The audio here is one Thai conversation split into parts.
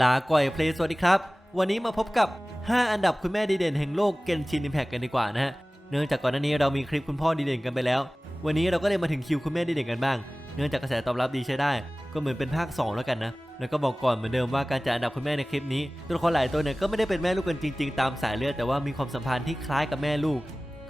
ลาก่อยเพลย์สวัสดีครับ วันนี้มาพบกับ 5 อันดับคุณแม่ดีเด่นแห่งโลกเกนชินอิมแพกกันดีกว่านะฮะ เนื่องจากก่อนหน้านี้เรามีคลิปคุณพ่อดีเด่นกันไปแล้ว วันนี้เราก็เลยมาถึงคิวคุณแม่ดีเด่นกันบ้าง เนื่องจากกระแสตอบรับดีใช้ได้ ก็เหมือนเป็นภาค 2 แล้วกันนะ แล้วก็บอกก่อนเหมือนเดิมว่าการจัดอันดับคุณแม่ในคลิปนี้ ตัวละครหลายตัวเนี่ยก็ไม่ได้เป็นแม่ลูกกันจริง ๆ ตามสายเลือดแต่ว่ามีความสัมพันธ์ที่คล้ายกับแม่ลูก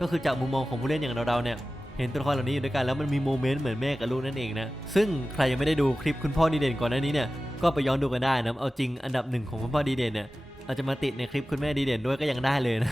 ก็คือจากมุมมองของผู้เล่นอย่างเราๆเนี่ย เห็นตัวละครเหล่านี้อยู่ด้วยกันแล้วมันมีโมเมนต์เหมือนแม่กับลูกนั่นเองนะ ซึ่งใครยังไม่ได้ดูคลิปคุณพ่อดีเด่นก่อนหน้านี้เนี่ย ก็ไปย้อนดูกันได้นะ เอาจริงอันดับหนึ่งของคุณพ่อดีเด่นเนี่ยอาจจะมาติดในคลิปคุณแม่ดีเด่นด้วยก็ยังได้เลยนะ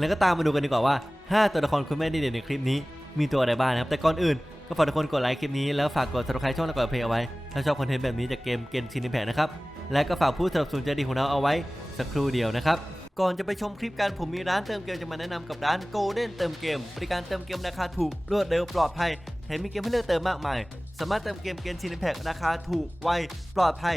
แล้วก็ตามมาดูกันดีกว่าว่า5ตัวละครคุณแม่ดีเด่นในคลิปนี้มีตัวอะไรบ้างนะครับ แต่ก่อนอื่นก็ฝากทุกคนกดไลค์คลิปนี้แล้วฝากกด subscribe ช่องและกดเพลงเอาไว้ ถ้าชอบคอนเทนต์แบบนี้จากเกมเกนชินแพนะครับ และก็ฝากผู้สนับสนุนใจดีของเราเอาไว้สักครู่เดียวนะครับ ก่อนจะไปชมคลิปกันผมมีร้านเติมเกมจะมาแนะนำกับร้าน Golden เติมเกม บริการเติมเกมราคาถูกรวดเร็วปลอดภัยแถมมีเกมให้เลือกเติมมากมาย สามารถเติมเกมเกมชินแพคราคาถูกไวปลอดภัย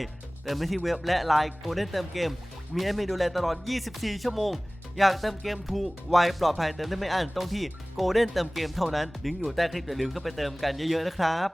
เติมได้ที่เว็บและไลน์ Golden เติมเกม มีแอดมินดูแลตลอด 24 ชั่วโมง อยากเติมเกมถูกไวปลอดภัยเติมได้ไม่อั้นต้องที่ Golden เติมเกมเท่านั้นลิงก์อยู่ใต้คลิปอย่าลืมเข้าไปเติมกันเยอะๆนะครับ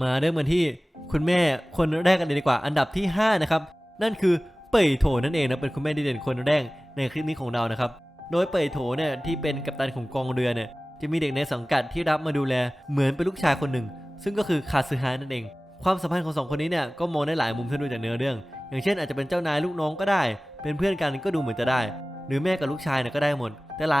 มาเริ่มกันที่คุณแม่คนแรกกันเลยดีกว่า อันดับที่ 5 นะครับ นั่นคือ เป่ยโถนั่นเองนะเป็นคุณแม่ดีเด่นคนแรกในคลิปนี้ของเรานะครับ โดยเป่ยโถเนี่ยที่เป็นกัปตันของกองเรือเนี่ยจะมีเด็กในสังกัดที่รับมาดูแลเหมือนเป็นลูกชายคนหนึ่ง ซึ่งก็คือคาซึฮะนั่นเอง ความสัมพันธ์ของสองคนนี้เนี่ยก็มองได้หลายมุมถ้าดูจากเนื้อเรื่อง อย่างเช่นอาจจะเป็นเจ้านายลูกน้องก็ได้ เป็นเพื่อนกันก็ดูเหมือนจะได้ หรือแม่กับลูกชายเนี่ยก็ได้หมด แต่หลา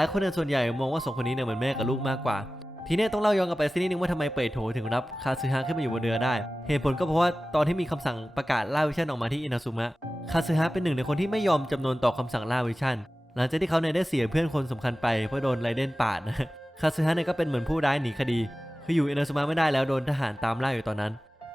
ยคนเนี่ยส่วนใหญ่มองว่าสองคนนี้เนี่ยเหมือนแม่กับลูกมากกว่า ทีนี้ต้องเล่าย้อนกลับไปสักนิดนึงว่าทำไมเป่ยโถถึงรับคาซึฮะขึ้นมาอยู่บนเรือได้ เหตุผลก็เพราะว่าตอนที่มีคำสั่งประกาศล่าวิชันออกมาที่อินาซุมะคาซึฮะเป็นหนึ่งในคนที่ไม่ยอมจำนนต่อคำสั่งล่าวิชันหลังจากที่เขาเนี่ยได้เสียเพื่อนคนสำคัญไปเพราะโดนไรเดนปาดนะคาซึฮะเนี่ยก็เป็นเหมือนผู้ร้ายหนีคดี คืออยู่อินาซุมะไม่ได้แล้วโดนทหารตามล่าอยู่ตอนนั้น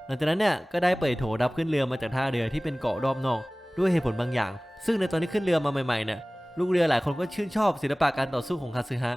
หลังจากนั้นเนี่ยก็ได้เปิดโถรับขึ้นเรือมาจากท่าเรือที่เป็นเกาะรอบนอก ด้วยเหตุผลบางอย่าง ซึ่งในตอนที่ขึ้นเรือมาใหม่ๆเนี่ยลูกเรือหลายคนก็ชื่นชอบศิลปะการต่อสู้ของคาซึฮะ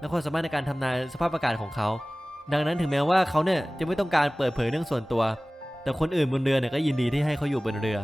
และความสามารถในการทำนายสภาพอากาศของเขา ดังนั้นถึงแม้ว่าเขาเนี่ยจะไม่ต้องการเปิดเผยเรื่องส่วนตัว แต่คนอื่นบนเรือเนี่ยก็ยินดีที่ให้เขาอยู่บนเรือ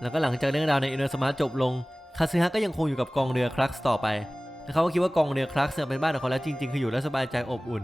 แล้วก็หลังจากเรื่องราวในอินเอร์สมาร์ทจบลงคาซึฮะก็ยังคงอยู่กับกองเรือคลักต่อไปและเขาก็คิดว่ากองเรือคลักเป็นบ้านของเขาแล้วจริงๆคืออยู่แล้วสบายใจอบอุ่น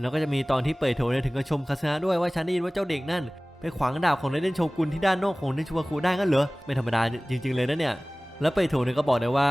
แล้วก็จะมีตอนที่เปิดโถเนี่ยถึงกับชมคาซึฮะด้วยว่าฉันได้ยินว่าเจ้าเด็กนั่นไปขวางดาบของเรเดนโชกุนที่ด้านนอกของเดนชูวาคุได้งั้นเหรอไม่ธรรมดาจริง ๆเลยนะเนี่ยแล้วเปิดโถเนี่ยก็บอกได้ว่า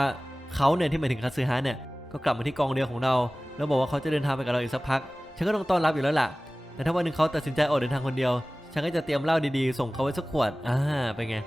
เขาเนี่ยที่หมายถึงคาซึฮะเนี่ย ก็กลับมาที่กองเรือของเรา แล้วบอกว่าเขาจะเดินทางไปกับเราอีกสักพัก ฉันก็ต้องต้อนรับอยู่แล้วล่ะ แต่ถ้าวันหนึงเขาตัดสินใจออกเดินทางคนเดียว ฉันก็จะเตรียมเหล้าดีๆ ส่งเขาไว้สักขวด อ่า เป็นไง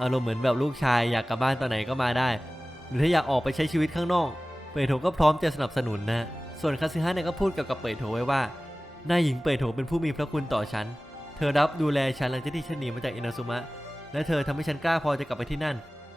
อารมณ์เหมือนแบบลูกชายอยากกลับบ้านตอนไหนก็มาได้ หรือถ้าอยากออกไปใช้ชีวิตข้างนอก เปยโถก็พร้อมจะสนับสนุนนะ ส่วนคาซิฮะเนี่ยก็พูดกับกับเปยโถไว้ว่านายหญิงเปยโถเป็นผู้มีพระคุณต่อฉัน เธอรับดูแลฉันหลังจากที่ฉันหนีมาจากอินาซุมะ และเธอทำให้ฉันกล้าพอจะกลับไปที่นั่น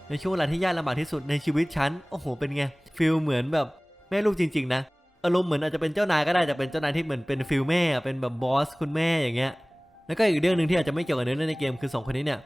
ในช่วงเวลาที่ยากลำบากที่สุดในชีวิตฉัน โอ้โห เป็นไง ฟิลเหมือนแบบ แม่ลูกจริง ๆ นะอารมณ์เหมือนอาจจะเป็นเจ้านายก็ได้แต่เป็นเจ้านายที่เหมือนเป็นฟิลแม่เป็นแบบบอสคุณแม่อย่างเงี้ยแล้วก็อีกเรื่องหนึ่งที่อาจจะไม่เกี่ยวกับเนื้อเรื่องในเกมคือสองคนนี้เนี่ย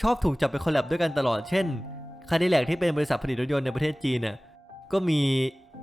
ชอบถูกจับไปคอลแลบด้วยกันตลอดเช่นคาดิแลกที่เป็นบริษัทผลิตรถยนต์ในประเทศจีนเนี่ยก็มี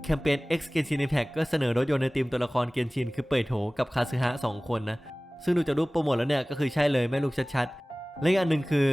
แคมเปญ X Genshin Impact ก็เสนอรถยนต์ในทีมตัวละครเกนชินคือเปิดโถกับคาซึฮะสองคนนะซึ่งดูจากรูปโปรโมทแล้วเนี่ยก็คือใช่เลยแม่ลูกชัดๆและอีกอันหนึ่งคือ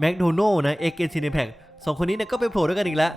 แมคโดนัลนะ X Genshin Impact สองคนนี้เนี่ยก็ไปโผล่ด้วยกันอีกแล้ว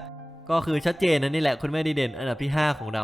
ก็คือชัดเจนนะนี่แหละคุณแม่ดีเด่น อันดับที่ 5 ของเรา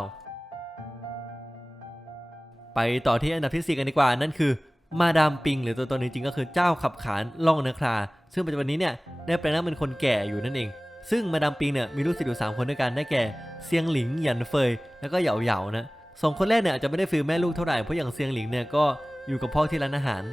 ไปต่อที่อันดับทีสี่ 4 กันดีกว่า นั่นคือมาดามปิง หรือตัวตนจริงๆก็คือเจ้าขับขานล่องนาครา ซึ่งปัจจุบันนี้เนี่ยได้แปลงร่างเป็นคนแก่อยู่นั่นเอง ซึ่งมาดามปิงเนี่ยมีลูกศิษย์อยู่3คนด้วยกันได้แก่เซียงหลิงหยันเฟย แล้วก็เหยาเหยานะสองคนแรกเนี่ยอาจจะไม่ได้ฟีลแม่ลูกเท่าไหร่เพราะอย่างเซียงหลิงเนี่ยก็อยู่กับพ่อที่ร้านอาหาร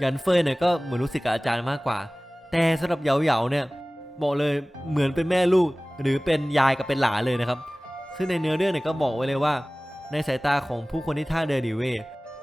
หยันเฟยเนี่ยก็เหมือนลูกศิษย์กับอาจารย์มากกว่า แต่สำหรับเหยาเหยาเนี่ยบอกเลยเหมือนเป็นแม่ลูก หรือเป็นยายกับเป็นหลานเลยนะครับ ซึ่งในเนื้อเรื่องเนี่ยก็บอกไว้เลยว่า ในสายตาของผู้คนที่ท่าเรือดิเว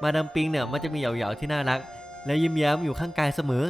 มาดามปิงเนี่ยมันจะมีเหยาๆที่น่ารัก และยิ้มแย้มอยู่ข้างกายเสมอ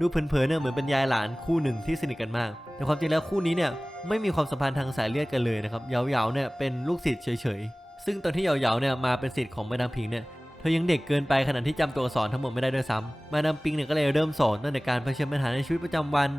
ดูเผินๆเนี่ยเหมือนเป็นยายหลานคู่หนึ่งที่สนิทกันมาก แต่ความจริงแล้วคู่นี้เนี่ยไม่มีความสัมพันธ์ทางสายเลือดกันเลยนะครับเหยาๆเนี่ยเป็นลูกศิษย์เฉยๆ ซึ่งตอนที่เหยาๆเนี่ยมาเป็นศิษย์ของมาดามพิงเนี่ยเธอยังเด็กเกินไปขนาดที่จำตัวอักษรทั้งหมดไม่ได้ด้วยซ้ำมาดามปิงเนี่ยก็เลยเริ่มสอนตั้งแต่การเผชิญปัญหาในชีวิตประจำวัน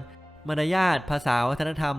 มารยาทภาษาวัฒนธรรม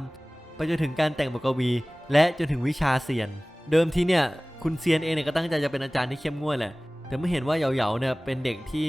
ไปจนถึงการแต่งบทกวี และจนถึงวิชาเซียน เดิมทีเนี่ยคุณเซียนเองเนี่ยก็ตั้งใจจะเป็นอาจารย์ที่เข้มงวดแหละแต่เมื่อเห็นว่าเหยาๆเนี่ยเป็นเด็กที่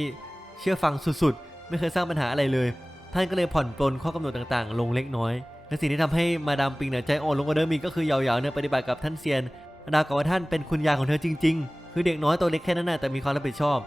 เชื่อฟังสุดๆ ไม่เคยสร้างปัญหาอะไรเลย ท่านก็เลยผ่อนปลนข้อกำหนดต่างๆ ลงเล็กน้อยและสิ่งที่ทำให้มาดามปิงเนี่ยใจอ่อนลงกว่าเดิมอีกก็คือเหยาๆเนี่ยปฏิบัติกับท่านเซียนราวกับว่าท่านเป็นคุณยายของเธอจริง ๆ คือเด็กน้อยตัวเล็กแค่นั้นนะแต่มีความรับผิดชอบ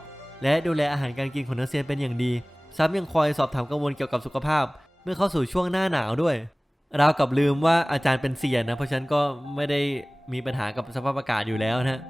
และดูแลอาหารการกินของนักเซียนเป็นอย่างดี ซ้ำยังคอยสอบถามกังวลเกี่ยวกับสุขภาพ เมื่อเข้าสู่ช่วงหน้าหนาวด้วย เรากับลืมว่าอาจารย์เป็นเซียนะ เพราะฉะนั้นก็ไม่ได้มีปัญหากับสภาพอากาศอยู่แล้วนะ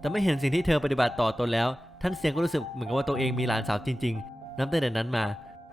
แต่ไม่เห็นสิ่งที่เธอปฏิบัติต่อตนแล้ว ท่านเซียนก็รู้สึกเหมือนกับว่าตัวเองมีหลานสาวจริง ๆ นับตั้งแต่นั้นมา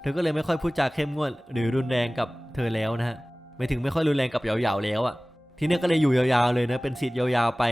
เธอก็เลยไม่ค่อยพูดจาเข้มงวด หรือรุนแรงกับเธอแล้วนะฮะไม่ถึงไม่ค่อยรุนแรงกับเหยาๆแล้วอะ่ะทีนี้ก็เลยอยู่ยาวๆเลยนะเป็นสิทธิ์ยาวๆไป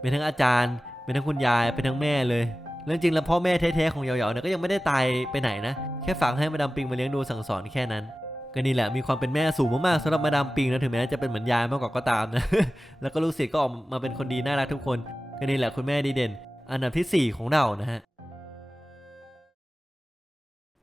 เป็นทั้งอาจารย์เป็นทั้งคุณยายเป็นทั้งแม่เลยเรื่องจริงแล้วพ่อแม่แท้ๆของเหยาๆเนี่ยก็ยังไม่ได้ตายไปไหนนะแค่ฝากให้มาดามปิงมาเลี้ยงดูสั่งสอนแค่นั้น ก็นี่แหละมีความเป็นแม่สูงมากๆสำหรับมาดามปิงนะถึงแม้จะเป็นเหมือนยายมากกว่าก็ตามนะแล้วก็ลูกศิษย์ก็ออกมาเป็นคนดีน่ารักทุกคน ก็นี่แหละคุณแม่ดีเด่น อันดับทีสี่4 ของเรานะฮะ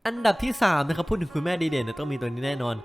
อันดับที่3นะครับพูดถึงคุณแม่ดีเด่นนี่ยต้องมีตัวนี้แน่นอน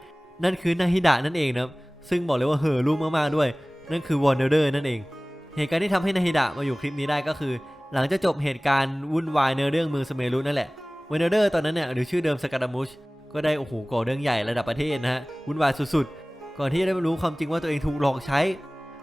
นั่นคือนาฮิดะนั่นเองนะซึ่งบอกเลยว่าเหอะลูกมากๆด้วย นั่นคือวอร์เนอร์นั่นเอง เหตุการณ์ที่ทำให้นาฮิดะมาอยู่คลิปนี้ได้ก็คือ หลังจากจบเหตุการณ์วุ่นวายในเรื่องเมืองสเมรุนั่นแหละวอร์เนอร์ตอนนั้นเนี่ยหรือชื่อเดิมสกาดามุช ก็ได้โอ้โหก่อเรื่องใหญ่ระดับประเทศนะฮะวุ่นวายสุดๆ ก่อนที่จะได้รู้ความจริงว่าตัวเองถูกหลอกใช้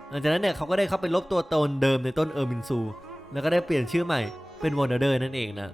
หลังจากนั้นเนี่ยเขาก็ได้เข้าไปลบตัวตนเดิมในต้นเออร์มินซู แล้วก็ได้เปลี่ยนชื่อใหม่เป็นวอร์เนอร์นั่นเองนะ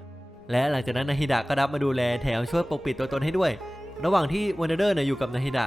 และหลังจากนั้นนาฮิดะก็รับมาดูแลแถมช่วยปกปิดตัวตนให้ด้วย ระหว่างที่วอร์เนอร์เนี่ยอยู่กับนาฮิดะ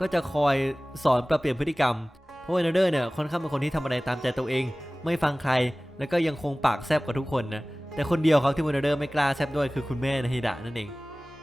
ก็จะคอยสอนปรับเปลี่ยนพฤติกรรม เพราะวอร์เนอร์เนี่ยค่อนข้างเป็นคนที่ทำอะไรตามใจตัวเอง ไม่ฟังใคร แล้วก็ยังคงปากแซบกับทุกคนนะ แต่คนเดียวเขาที่วอร์เนอร์ไม่กล้าแซบด้วยคือคุณแม่นาฮิดะนั่นเอง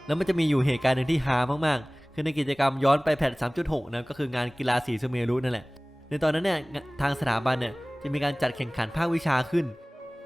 แล้วมันจะมีอยู่เหตุการณ์หนึ่งที่ฮามากๆ คือในกิจกรรมย้อนไปแพท3.6นะก็คืองานกีฬาสีสเมรุนั่นแหละ ในตอนนั้นเนี่ยทางสถาบันเนี่ยจะมีการจัดแข่งขันภาควิชาขึ้น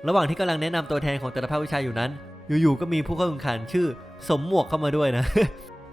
ระหว่างที่กำลังแนะนำตัวแทนของแต่ละภาควิชาอยู่นั้น อยู่ๆก็มีผู้เข้าแข่งขันชื่อสมหมวกเข้ามาด้วยนะ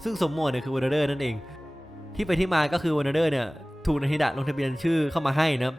ซึ่งสมหมวกเนี่ยคือวอร์เดอร์นั่นเอง ที่ไปที่มาก็คือวอร์เดอร์เนี่ยถูกนาฮิดะลงทะเบียนชื่อเข้ามาให้นะ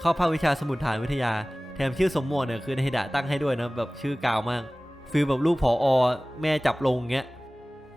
เข้าภาควิชาสมุดฐานวิทยาแถมชื่อสมหมวกเนี่ยคือนาฮิดะตั้งให้ด้วยนะแบบชื่อกาวมากฟีลแบบลูกผออแม่จับลงเงี้ย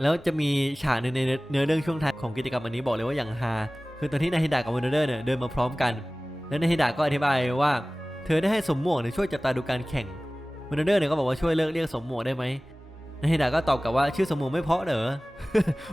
แล้วจะมีฉากหนึงในเนื้อเรื่องช่วงท้ายของกิจกรรมอันนี้บอกเลยว่าอย่างฮาคือตอนที่นาฮิดะกับวอร์เดอร์เนี่ยเดินมาพร้อมกัน แล้วนาฮิดะก็อธิบายว่า เธอได้ให้สมหมวกเนี่ยช่วยจับตาดูการแข่งวอร์เดอร์เนี่ยก็บอกว่าช่วยเลิกเรียกสมหมวกได้ไหมนาฮิดะก็ตอบกลับว่าชื่อสมหมวกไม่เพาะเหรอ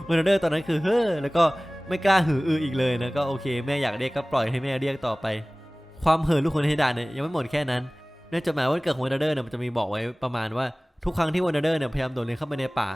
วอร์เดอร์ตอนนั้นคือเฮ้อแล้วก็ไม่กล้าหืออืออีกเลยนะก็โอเคแม่อยากเรียกก็ปล่อยให้แม่เรียกต่อไป ความเห่อลูกคนนาฮิดะเนี่ยยังไม่หมดแค่นั้นในจดหมายวันเกิดของวอร์เดอร์เนี่ยมันจะมีบอกไว้ประมาณว่าทุกครั้งที่วอร์เดอร์เนี่ยพยายามโดดเรียนเข้าไปในป่า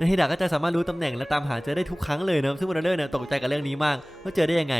นาฮิดะก็จะสามารถรู้ตำแหน่งและตามหาเจอได้ทุกครั้งเลยนะซึ่งวันเดอร์เนี่ยตกใจกับเรื่องนี้มากว่าเจอได้ยังไง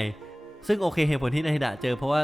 ซึ่งโอเคเหตุผลที่นาฮิดะเจอเพราะว่า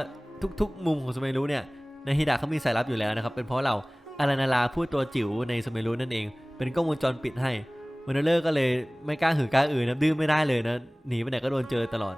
ทุก ๆ มุมของสเมรุเนี่ยนาฮิดะเขามีสายลับอยู่แล้วนะครับเป็นเพราะเราอารานาราพูดตัวจิ๋วในสเมรุนั่นเอง เป็นกล้องวงจรปิดให้วันเดอร์ก็เลยไม่กล้าหือกล้าอื่นนะดื้อไม่ได้เลยนะหนีไปไหนก็โดนเจอตลอด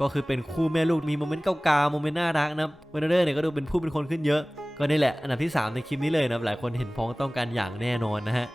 ก็คือเป็นคู่แม่ลูกมีโมเมนต์เก่าๆโมเมนต์น่ารักนะวันเดอร์เนี่ยก็ดูเป็นผู้เป็นคนขึ้นเยอะก็นี่แหละอันดับที่สามในคลิปนี้เลยนะหลายคนเห็นพ้องต้องการอย่างแน่นอนนะฮะ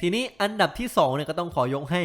ทีนี้อันดับที่2เนี่ยก็ต้องขอยกให้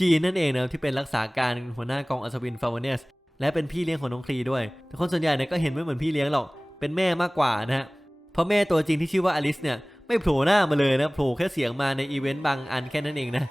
จีนนั่นเองนะที่เป็นรักษาการหัวหน้ากองอัศวินฟาวเนสและเป็นพี่เลี้ยงของน้องคลีด้วย แต่คนส่วนใหญ่เนี่ยก็เห็นไม่เหมือนพี่เลี้ยงหรอก เป็นแม่มากกว่านะฮะ เพราะแม่ตัวจริงที่ชื่อว่าอลิสเนี่ยไม่โผล่หน้ามาเลยนะ โผล่แค่เสียงมาในอีเวนต์บางอันแค่นั้นเองนะ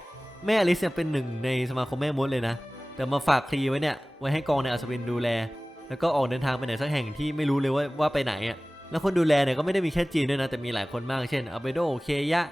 แม่อลิสเนี่ยเป็นหนึ่งในสมาคมแม่มดเลยนะ แต่มาฝากคลีไว้เนี่ยไว้ให้กองในอัศวินดูแล แล้วก็ออกเดินทางไปไหนสักแห่งที่ไม่รู้เลยว่าว่าไปไหนอะ แล้วคนดูแลเนี่ยก็ไม่ได้มีแค่จีนด้วยนะ แต่มีหลายคนมาก เช่นอัลเบโด เคยะ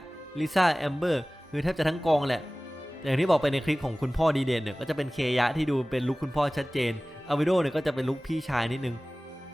ลิซ่าแอมเบอร์คือแทบจะทั้งกองแหละ อย่างที่บอกไปในคลิปของคุณพ่อดีเด่นเนี่ยก็จะเป็นเคยะที่ดูเป็นลุคคุณพ่อชัดเจนอาวิโดเนี่ยก็จะเป็นลุคพี่ชายนิดนึง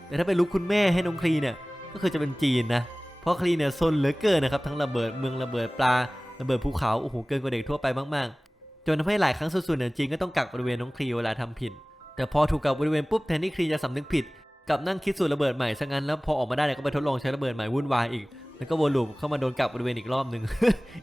แต่ถ้าเป็นลุคคุณแม่ให้น้องคลีเนี่ยก็คือจะเป็นจีนนะ เพราะคลีเนี่ยซนเหลือเกินนะครับทั้งระเบิดเมืองระเบิดปลาระเบิดภูเขาโอ้โหเกินกว่าเด็กทั่วไปมากๆ จนทำให้หลายครั้งสุดๆเนี่ยจีนก็ต้องกักบริเวณน้องคลีเวลาทำผิด แต่พอถูกกักบริเวณปุ๊บแทนที่คลีจะสำนึกผิดกับนั่งคิดสูตรระเบิดใหม่ซะงั้นแล้วพอออกมาได้ก็ไปทดลองใช้ระเบิดใหม่วุ่นวายอีก แล้วก็วนลูปเข้ามาโดนกักบริเวณอีกรอบหนึ่ง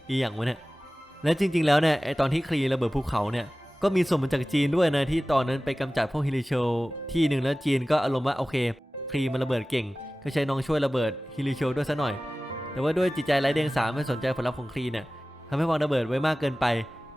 อีอย่างวะเนี่ย และจริง ๆ แล้วเนี่ยไอตอนที่คลีระเบิดภูเขาเนี่ย ก็มีส่วนมาจากจีนด้วยนะที่ตอนนั้นไปกำจัดพวกฮิริโชที่หนึ่งแล้วจีนก็อารมณ์ว่าโอเค คลีมันระเบิดเก่ง ก็ใช้น้องช่วยระเบิดฮิริโชด้วยซะหน่อย แต่ว่าด้วยจิตใจไร้เดียงสาไม่สนใจผลลัพธ์ของคลีเนี่ยทำให้วางระเบิดไว้มากเกินไป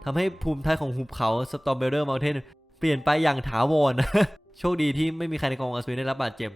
ทำให้ภูมิท้ายของหุบเขาสตอมเบลเดอร์มาลเทนเปลี่ยนไปอย่างถาวรโชคดีที่ไม่มีใครในกองอัศวินได้รับบาดเจ็บ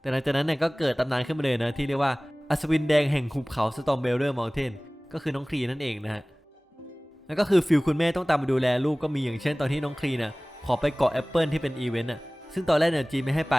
แต่หลังจากนั้นเนี่ยก็เกิดตำนานขึ้นมาเลยนะที่เรียกว่า อัศวินแดงแห่งหุบเขาสตอมเบลเดอร์มาลเทนก็คือน้องคลีนั่นเองนะฮะแล้วก็คือฟิลคุณแม่ต้องตามมาดูแลลูกก็มีอย่างเช่นตอนที่น้องคลีน่ะขอไปเกาะแอปเปิลที่เป็นอีเวนต์น่ะซึ่งตอนแรกเนี่ยจีนไม่ให้ไป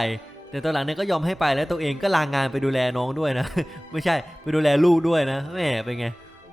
แต่ตอนหลังเนี่ยก็ยอมให้ไปแล้วตัวเองก็ลางงานไปดูแลน้องด้วยนะ ไม่ใช่ไปดูแลลูกด้วยนะแหมเป็นไง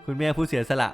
คุณแม่ผู้เสียสละ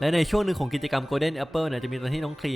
และในช่วงหนึ่งของกิจกรรม Golden Apple เนี่ยจะมีตอนที่น้องคลี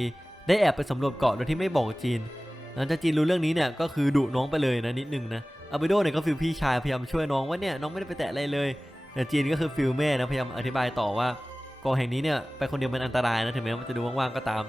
ได้แอบไปสำรวจเกาะโดยที่ไม่บอกจีน หลังจากจีนรู้เรื่องนี้เนี่ยก็คือดุน้องไปเลยนะนิดนึงนะ อาบิโดเนี่ยก็ฟิลพี่ชายพยายามช่วยน้องว่าเนี่ยน้องไม่ได้ไปแตะอะไรเลยแต่จีนก็คือฟิลแม่นะพยายามอธิบายต่อว่ากาะแห่งนี้เนี่ยไปคนเดียวมันอันตรายนะถึงแม้มันจะดูว่างๆก็ตาม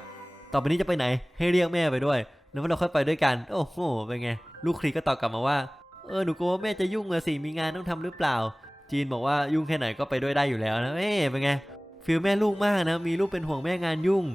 ต่อไปนี้จะไปไหนให้เรียกแม่ไปด้วย แล้วเราค่อยไปด้วยกัน โอ้โหเป็นไง ลูกครีก็ตอบกลับมาว่าเออหนูกลัวว่าแม่จะยุ่งอะสิมีงานต้องทำหรือเปล่า จีนบอกว่ายุ่งแค่ไหนก็ไปด้วยได้อยู่แล้วนะเอ๊ะเป็นไงฟิลแม่ลูกมากนะมีลูกเป็นห่วงแม่งานยุ่ง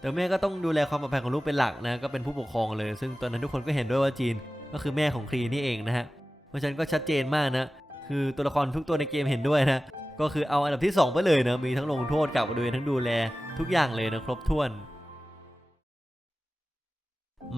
แต่แม่ก็ต้องดูแลความปลอดภัยของลูกเป็นหลักนะก็เป็นผู้ปกครองเลย ซึ่งตอนนั้นทุกคนก็เห็นด้วยว่าจีน ก็คือแม่ของครีนี่เองนะฮะ เพราะฉะนั้นก็ชัดเจนมากนะ คือตัวละครทุกตัวในเกมเห็นด้วยนะ ก็คือเอาอันดับที่สองไปเลยนะ มีทั้งลงโทษกลับมาด้วยทั้งดูแลทุกอย่างเลยนะครบถ้วน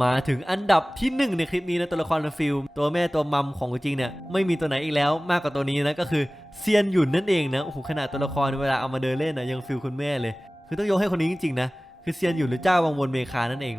มาถึงอันดับที่หนึ่งในคลิปนี้นะตัวละครฟิลตัวแม่ตัวมัมของจริงเนี่ยไม่มีตัวไหนอีกแล้ว มากกว่าตัวนี้นะก็คือเซียนหยุ่นนั่นเองนะโอ้โหขนาดตัวละครเวลาเอามาเดินเล่นนะยังฟิลคุณแม่เลย คือต้องยกให้คนนี้จริงๆนะคือเซียนหยุ่นหรือเจ้าวังวนเมคานั่นเอง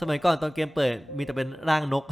สมัยก่อนตอนเกมเปิดมีแต่เป็นร่างนก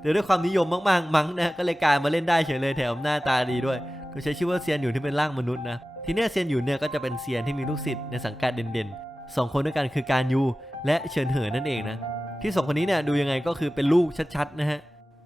แต่ด้วยความนิยมมากๆมั้งนะก็เลยกลายมาเล่นได้เฉยเลยแถมหน้าตาดีด้วยโดยใช้ชื่อว่าเซียนหยุ่ที่เป็นร่างมนุษย์นะทีนี้เซียนหยุ่เนี่ยก็จะเป็นเซียนที่มีลูกศิษย์ในสังกัดเด่นๆสองคนด้วยกันคือการยูและเฉินเหอนั่นเองนะที่สองคนนี้เนี่ยดูยังไงก็คือเป็นลูกชัดๆนะฮะ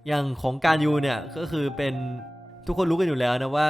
อย่างของการยูเนี่ยก็คือเป็นทุกคนรู้กันอยู่แล้วนะว่า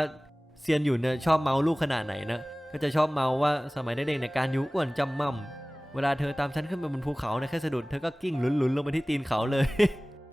เซียนอยู่เนี่ยชอบเมาลูกขนาดไหนนะก็จะชอบเมาว่าสมัยเด็กๆเนี่ยการยูอ้วนจำม่ำ เวลาเธอตามฉันขึ้นไปบนภูเขาเนี่ยแค่สะดุดเธอก็กิ้งหลุนๆลงมาที่ตีนเขาเลย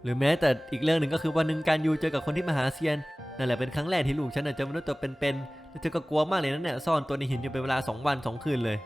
หรือแม้แต่อีกเรื่องหนึ่งก็คือวันหนึ่งการยูเจอกับคนที่มหาเซียนนั่นแหละเป็นครั้งแรกที่ลูกฉันน่ะเจอมนุษย์ตัวเป็นๆแล้วเธอก็กลัวมากเลยนะเนี่ยซ่อนตัวในหินอยู่เป็นเวลาสองวันสองคืนเลย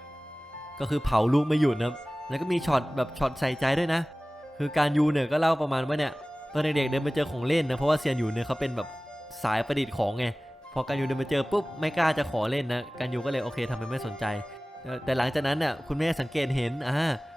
ก็คือเผาลูกไม่หยุดนะแล้วก็มีช็อตแบบช็อตใส่ใจด้วยนะ คือการยูเนี่ยก็เล่าประมาณว่าเนี่ยตอนเด็กๆเดินมาเจอของเล่นนะเพราะว่าเซียนอยู่เนี่ยเขาเป็นแบบสายประดิษฐ์ของไงพอการยูเดินมาเจอปุ๊บไม่กล้าจะขอเล่นนะการยูก็เลยโอเคทำเป็นไม่สนใจ แต่หลังจากนั้นน่ะคุณแม่สังเกตเห็นอ่า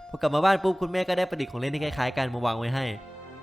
พอกลับมาบ้านปุ๊บคุณแม่ก็ได้ประดิษฐ์ของเล่นที่คล้ายๆกันมาวางไว้ให้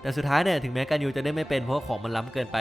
แต่สุดท้ายเนี่ยถึงแม้การยูจะได้ไม่เป็นเพราะว่าของมันล้ำเกินไป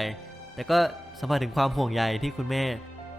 แต่ก็สัมผัสถึงความห่วงใยที่คุณแม่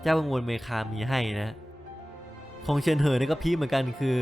เจ้าวังวนเมคามีให้นะของเชิญเหอเนี่ยก็พีเหมือนกันคือ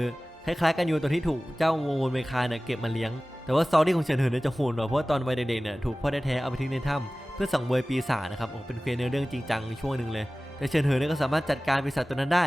คล้ายๆกันยูตัวที่ถูกเจ้าวังวนเมคาเนี่ยเก็บมาเลี้ยง แต่ว่าซอรี่ของเฉินเหินเนี่ยจะโหดหน่อยเพราะว่าตอนวัยเด็กๆเนี่ยถูกพ่อแท้ๆเอาไปทิ้งในถ้ำเพื่อสังเวยปีศาจนะครับโอ้เป็นเควนเรื่องจริงจังในช่วงหนึ่งเลย แต่เฉินเหินเนี่ยก็สามารถจัดการปีศาจตัวนั้นได้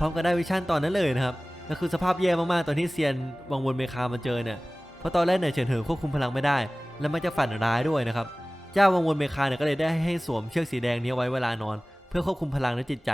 พร้อมกับได้วิชั่นตอนนั้นเลยนะครับนั่นคือสภาพแย่มากๆตอนที่เซียนวังวนเมคามาเจอเนี่ยเพราะตอนแรกเนี่ยเฉินเหินควบคุมพลังไม่ได้ และมันจะฝันร้ายด้วยนะครับเจ้าวังวนเมคาเนี่ยก็เลยได้ให้สวมเชือกสีแดงนี้ไว้เวลานอน เพื่อควบคุมพลังและจิตใจ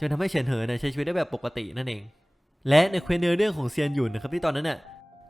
จนทำให้เฉินเหินเนี่ยใช้ชีวิตได้แบบปกตินั่นเอง และในเควสเนื้อเรื่องของเซียนหยุ่นนะครับที่ตอนนั้นเนี่ย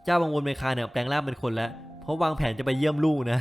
เจ้าวังวนเมคาเนี่ยแปลงร่างเป็นคนแล้วเพราะวางแผนจะไปเยี่ยมลูกนะ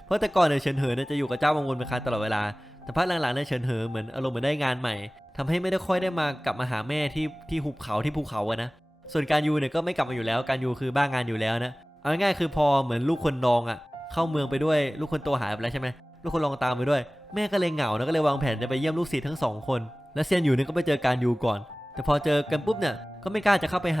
เพราะแต่ก่อนเนี่ยเฉินเหอเนี่ยจะอยู่กับเจ้าวังวนเมคาตลอดเวลา แต่พักหลังๆเนี่ยเฉินเหอเหมือนอารมณ์เหมือนได้งานใหม่ทำให้ไม่ได้ค่อยได้มากลับมาหาแม่ที่ที่หุบเขาที่ภูเขาอะนะส่วนการยูเนี่ยก็ไม่กลับมาอยู่แล้วการยูคือบ้างานอยู่แล้วนะเอาง่ายๆคือพอเหมือนลูกคนนองอะเข้าเมืองไปด้วยลูกคนโตหายไปแล้วใช่ไหมลูกคนรองตามไปด้วย แม่ก็เลยเหงาแล้วก็เลยวางแผนจะไปเยี่ยมลูกศิษย์ทั้งสองคน และเซียนอยู่เนี่ยก็ไปเจอการยูก่อน แต่พอเจอกันปุ๊บเนี่ยก็ไม่กล้าจะเข้าไปห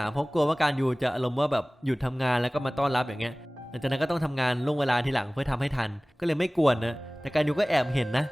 าเพราะกลัวว่าการยูจะอารมณ์ว่าแบบหยุดทำงานแล้วก็มาต้อนรับอย่างเงี้ยหลังจากนั้นก็ต้องทำงานล่วงเวลาทีหลังเพื่อทำให้ทัน ก็เลยไม่กวนนะแต่การยูก็แอบเห็นนะ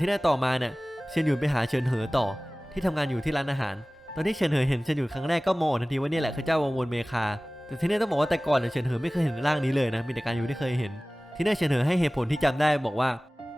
ที่ได้ต่อมาเนี่ยเชียนหยุนไปหาเฉินเหอต่อ ที่ทำงานอยู่ที่ร้านอาหาร ตอนที่เฉินเหอเห็นเฉินหยุนครั้งแรกก็มองทันทีว่านี่แหละคือเจ้าวังวนเมคา แต่ที่นี่ต้องบอกว่าแต่ก่อนเนี่ยเฉินเหอไม่เคยเห็นร่างนี้เลยนะมีแต่การอยู่ที่เคยเห็น ที่นี่เฉินเหอให้เหตุผลที่จำได้บอกว่า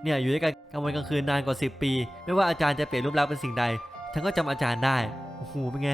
เนี่ยอยู่ด้วยกันกลางวันกลางคืนนานกว่า 10 ปี ไม่ว่าอาจารย์จะเปลี่ยนรูปลักษณ์เป็นสิ่งใดฉันก็จำอาจารย์ได้โอ้โหเป็นไง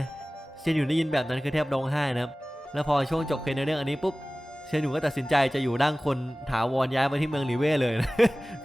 เชียนอยู่ได้ยินแบบนั้นคือแทบร้องไห้นะครับแล้วพอช่วงจบเคสในเรื่องอันนี้ปุ๊บ เชียนอยู่ก็ตัดสินใจจะอยู่ร่างคนถาวรย้ายมาที่เมืองหลีเว่เลยนะ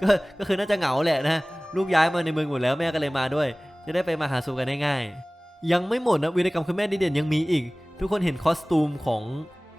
ก็ก็คือน่าจะเหงาแหละนะลูกย้ายมาในเมืองหมดแล้วแม่ก็เลยมาด้วย จะได้ไปมาหาสู่กันง่ายๆยังไม่หมดนะวีรกรรมคุณแม่ดีเด่นยังมีอีก ทุกคนเห็นคอสตูมของ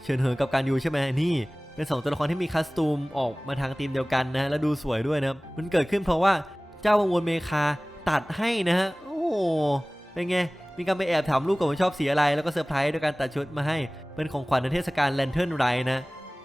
เฉินเหอกับการยูใช่ไหมนี่เป็นสองตัวละครที่มีคอสตูมออกมาทางธีมเดียวกันนะแล้วดูสวยด้วยนะมันเกิดขึ้นเพราะว่าเจ้าวังวนเมคาตัดให้นะฮะโอ้เป็นไง มีการไปแอบถามลูกก่อนว่าชอบสีอะไร แล้วก็เซอร์ไพรส์ด้วยการตัดชุดมาให้ เป็นของขวัญในเทศกาลแลนเทิร์นไรนะ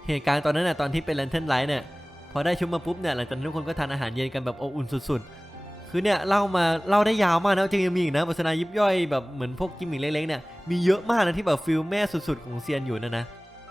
เหตุการณ์ตอนนั้นน่ะตอนที่เป็นแลนเทิร์นไรเนี่ย พอได้ชุดมาปุ๊บเนี่ยหลังจากนั้นทุกคนก็ทานอาหารเย็นกันแบบอบอุ่นสุดๆ คือเนี่ยเล่ามาเล่าได้ยาวมากนะจริงยังมีอีกนะบทสนายิบย่อยแบบเหมือนพวกกิมมิคเล็กๆเนี่ย มีเยอะมากนะที่แบบฟิลแม่สุดๆ ของเซียนอยู่นะนะ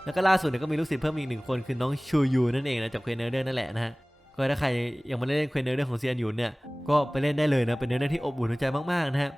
แล้วก็ล่าสุดเนี่ยก็มีลูกศิษย์เพิ่มอีกหนึ่งคนคือน้องชูยูนั่นเองนะจากเควเนอร์เดอร์นั่นแหละนะฮะก็ถ้าใครยังไม่ได้เล่นเควเนอร์เดอร์ของเซียนอยู่เนี่ยก็ไปเล่นได้เลยนะเป็นเนื้อเรื่องที่อบอุ่นหัวใจมากๆนะฮะ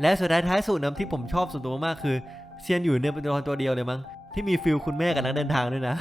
และสุดท้ายท้ายสุดนะที่ผมชอบส่วนตัวมากคือเซียนอยู่เนี่ยเป็นตัวละครตัวเดียวเลยมั้งที่มีฟิลคุณแม่กับนักเดินทางด้วยนะ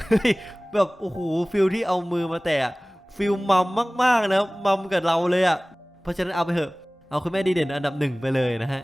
แบบโอ้โหฟิลที่เอามือมาแตะฟิลมัมมากๆนะมัมกับเราเลยอะ่ะเพราะฉะนั้นเอาไปเถอะเอาคุณแม่ดีเด่นอันดับหนึ่งไปเลยนะฮะ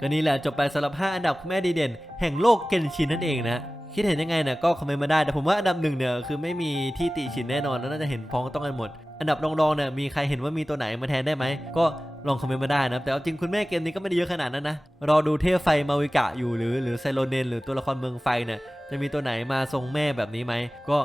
ก็นี่แหละจบไปสำหรับ 5 อันดับคุณแม่ดีเด่น แห่งโลกเกนชินนั่นเองนะ คิดเห็นยังไงเนี่ยก็คอมเมนต์มาได้แต่ผมว่าอันดับหนึ่งเนี่ยคือไม่มีที่ติฉินแน่นอนแล้วน่าจะเห็นพ้องต้องกันหมด อันดับรองๆเนี่ยมีใครเห็นว่ามีตัวไหนมาแทนได้ไหมก็ลองคอมเมนต์มาได้นะแต่เอาจริงคุณแม่เกมนี้ก็ไม่ได้เยอะขนาดนั้นนะรอดูเทพไฟมาวิกะอยู่หรือหรือไซโลเนนหรือตัวละครเมืองไฟเนี่ยจะมีตัวไหนมาทรงแม่แบบนี้ไหมก็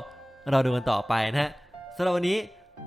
รอดูกันต่อไปนะฮะสำหรับวันนี้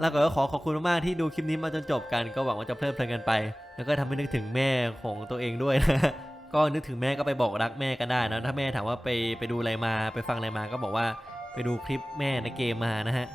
เราก็ขอขอบคุณมากๆที่ดูคลิปนี้มาจนจบกันก็หวังว่าจะเพลิดเพลินกันไป แล้วก็ทำให้นึกถึงแม่ของตัวเองด้วยนะ ก็นึกถึงแม่ก็ไปบอกรักแม่กันได้นะถ้าแม่ถามว่าไปไปดูอะไรมาไปฟังอะไรมาก็บอกว่าไปดูคลิปแม่ในเกมมานะฮะ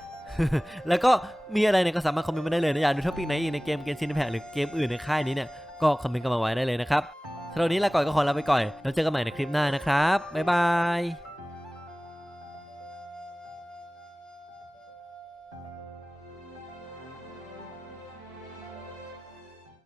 แล้วก็มีอะไรเนี่ยก็สามารถคอมเมนต์มาได้เลยนะอยากดูท็อปิกไหนอีกในเกมเกมซินแพคหรือเกมอื่นในค่ายนี้เนี่ยก็คอมเมนต์กันมาไว้ได้เลยนะครับสำหรับวันนี้ลาก่อนก็ขอลาไปก่อนแล้วเจอกันใหม่ในคลิปหน้านะครับบ๊ายบาย